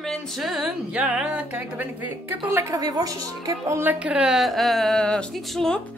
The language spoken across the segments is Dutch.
mensen. Ja, kijk, daar ben ik weer. Ik heb al lekkere weer worstjes. Ik heb al lekkere schnitzel op.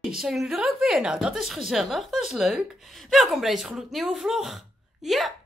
Zijn jullie er ook weer? Nou, dat is gezellig. Dat is leuk. Welkom bij deze gloednieuwe vlog. Ja.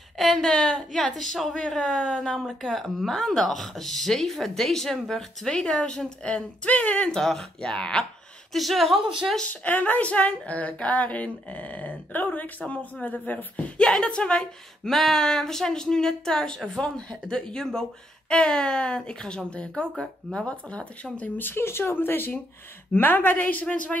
En eh, ja, het is alweer uh, namelijk uh, maandag 7 december 2020. Ja. Het is half zes en wij zijn Karin en Roderick staan mochten met de verf. Ja, en dat zijn wij. Maar we zijn dus nu net thuis van de Jumbo. En ik ga zo meteen koken. Maar wat laat ik zo meteen misschien zo meteen zien. Maar bij deze mensen waar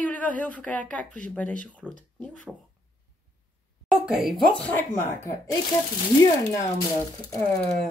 jullie wel heel veel kijkplezier bij deze gloednieuwe vlog. Oké, wat ga ik maken? Ik heb hier namelijk uh,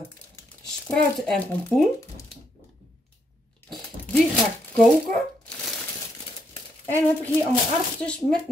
spruiten en pompoen. Die ga ik koken. En dan heb ik hier allemaal aardappeltjes met,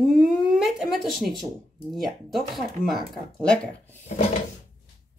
met, met een schnitzel. Ja, dat ga ik maken. Lekker.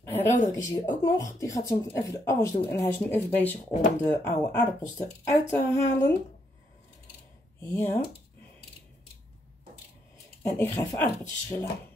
En Roderick is hier ook nog. Die gaat zo even de afwas doen. En hij is nu even bezig om de oude aardappels eruit te halen. Ja. En ik ga even aardappeltjes schillen.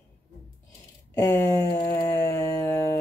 En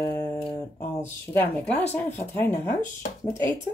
als we daarmee klaar zijn, gaat hij naar huis met eten.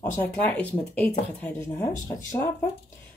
Als hij klaar is met eten, gaat hij dus naar huis. Gaat hij slapen.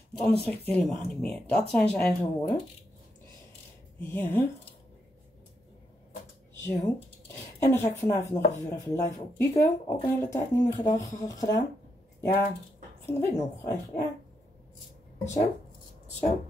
Want anders trekt het helemaal niet meer. Dat zijn zijn eigen woorden. Ja. Zo. En dan ga ik vanavond nog even, even live op Pico. Ook een hele tijd niet meer gedaan. gedaan. Ja, van de week nog eigenlijk. Ja. Zo. Zo.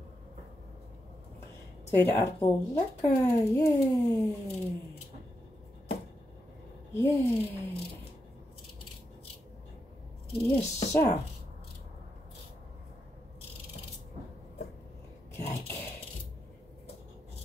Tweede aardappel. Lekker. Yay. Yay. Yes, zo. Kijk.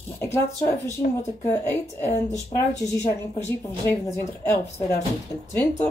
Nou, ik laat zo even zien wat ik uh, eet. En de spruitjes die zijn in principe van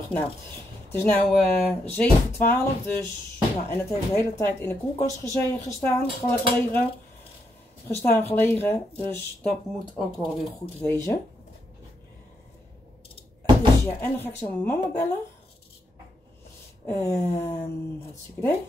27-11-2020. Nou, het is nu uh, 7-12. Dus, nou, en het heeft de hele tijd in de koelkast gestaan, gelegen gestaan gelegen. Dus dat moet ook wel weer goed wezen. Dus ja, en dan ga ik zo mijn mama bellen. En hartstikke idee.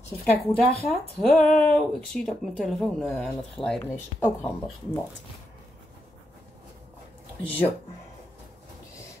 Dus even kijken hoe daar gaat. Oh, ik zie dat mijn telefoon uh, aan het glijden is. Ook handig. Wat. Zo.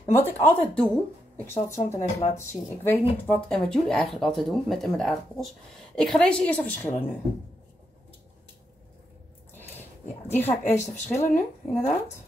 En wat ik altijd doe. Ik zal het zo meteen even laten zien. Ik weet niet wat en wat jullie eigenlijk altijd doen met en met aardappels. Ik ga deze eerst even schillen nu. Ja, die ga ik eerst verschillen nu, inderdaad.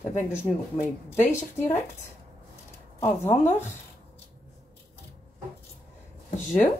Daar ben ik dus nu ook mee bezig direct. Altijd handig. Zo.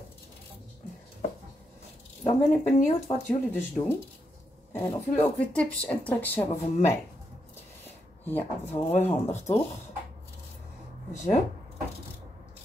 Dan ben ik benieuwd wat jullie dus doen. En of jullie ook weer tips en tricks hebben voor mij. Ja, dat is wel weer handig, toch? Zo.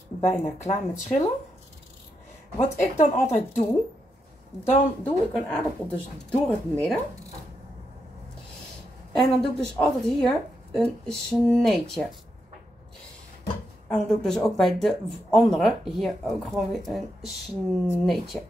Bijna klaar met schillen. Wat ik dan altijd doe, dan doe ik een aardappel dus door het midden. En dan doe ik dus altijd hier een sneetje. En dan doe ik dus ook bij de andere hier ook gewoon weer een sneetje.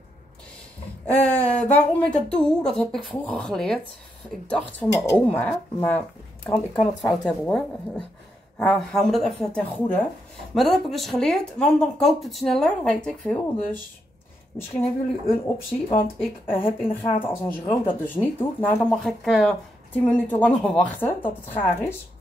Uh, waarom ik dat doe, dat heb ik vroeger geleerd. Ik dacht van mijn oma, maar kan, ik kan het fout hebben hoor. Hou, hou me dat even ten goede. Maar dat heb ik dus geleerd, want dan kookt het sneller, weet ik veel. Dus misschien hebben jullie een optie, want ik uh, heb in de gaten als een rood dat dus niet doet. Nou, dan mag ik... Uh, 10 minuten langer wachten dat het gaar is.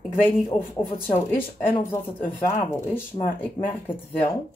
Ik weet niet of, of het zo is en of dat het een fabel is, maar ik merk het wel.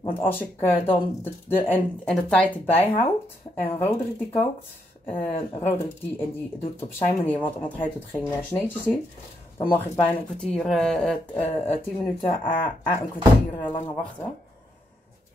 Want als ik uh, dan de, de, en, en de tijd erbij houd en Roderick die kookt, en Roderick die, en die doet het op zijn manier, want, want hij doet geen uh, sneetjes in. Dan mag ik bijna een kwartier, uh, 10 minuten a, a een kwartier langer wachten.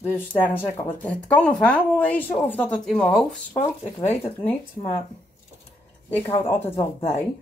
Dus daarom zeg ik al, het, kan een fabel wezen of dat het in mijn hoofd spookt. Ik weet het niet, maar ik houd altijd wel bij.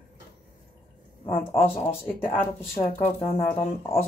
Want als, als ik de aardappels uh, kook, dan, nou, dan als,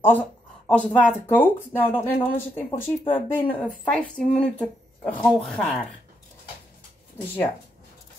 als, als het water kookt, nou, dan, dan is het in principe binnen 15 minuten gewoon gaar. Dus ja,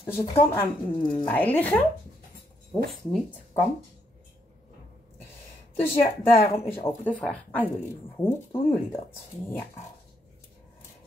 dus het kan aan mij liggen. Hoeft niet, kan. Dus ja, daarom is ook de vraag aan jullie. Hoe doen jullie dat? Ja.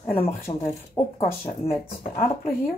En dan mag ik zo meteen even opkassen met de aardappelen hier.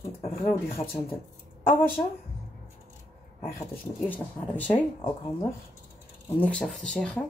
Want Rodi gaat zo meteen afwassen. Hij gaat dus nu eerst nog naar de wc. Ook handig. Om niks even te zeggen.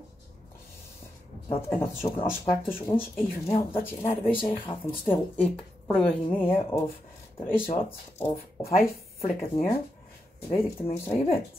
Dat, en dat is ook een afspraak tussen ons. Even melden dat je naar de wc gaat. Want stel, ik pleur hier neer of er is wat. Of, of hij flikkert neer. Dan weet ik tenminste waar je bent.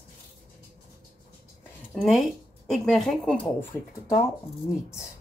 Nee, ik ben geen controlfreak. Totaal niet.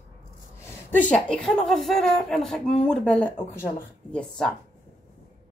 Dus ja, ik ga nog even verder. En dan ga ik mijn moeder bellen. Ook gezellig. Yes,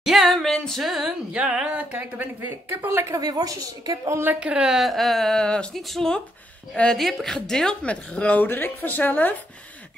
ja mensen, ja, kijk, daar ben ik weer. Ik heb al lekkere weer worstjes. Ik heb al lekkere uh, op. Uh, die heb ik gedeeld met Roderick vanzelf.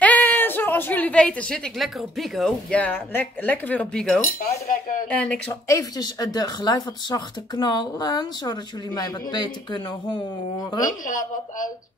En zoals jullie weten zit ik lekker op Bigo. Ja, le lekker weer op Bigo. En ik zal eventjes de geluid wat zachter knallen, zodat jullie mij wat beter kunnen horen. Ik ga wat uit.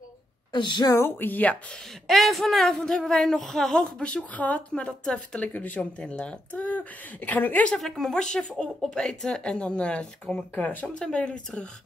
Zo, ja. En vanavond hebben wij nog uh, hoger bezoek gehad. Maar dat uh, vertel ik jullie zo meteen later. Ik ga nu eerst even lekker mijn worstjes even op opeten. En dan uh, kom ik zo meteen bij jullie terug.